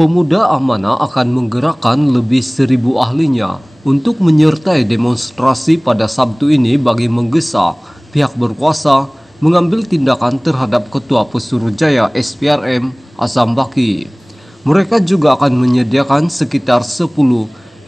Pemuda Amanah akan menggerakkan lebih seribu ahlinya untuk menyertai demonstrasi pada Sabtu ini bagi menggesa pihak berkuasa mengambil tindakan terhadap Ketua Pesuruhjaya SPRM Azam Baki. Mereka juga akan menyediakan sekitar 10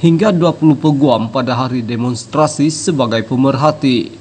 hingga 20 peguam pada hari demonstrasi sebagai pemerhati.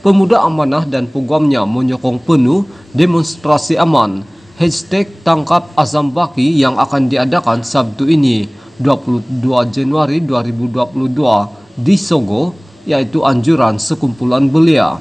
Pemuda amanah dan peguamnya menyokong penuh demonstrasi aman hashtag tangkap Azam Baki yang akan diadakan Sabtu ini 22 Januari 2022 di Sogo yaitu anjuran sekumpulan belia.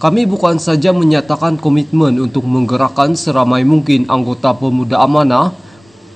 Kami bukan saja menyatakan komitmen untuk menggerakkan seramai mungkin anggota pemuda amanah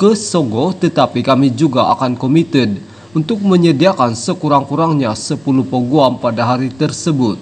ke Sogo tetapi kami juga akan komited untuk menyediakan sekurang-kurangnya 10 peguam pada hari tersebut.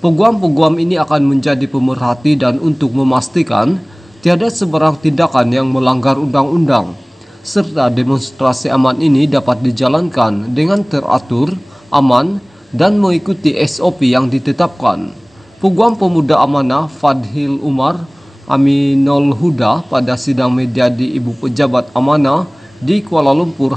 Peguam-peguam ini akan menjadi pemerhati dan untuk memastikan tiada sebarang tindakan yang melanggar undang-undang, serta demonstrasi aman ini dapat dijalankan dengan teratur, aman, dan mengikuti SOP yang ditetapkan. Peguam Pemuda Amanah Fadhil Umar Aminul Huda pada sidang media di Ibu Pejabat Amanah di Kuala Lumpur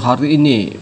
hari ini.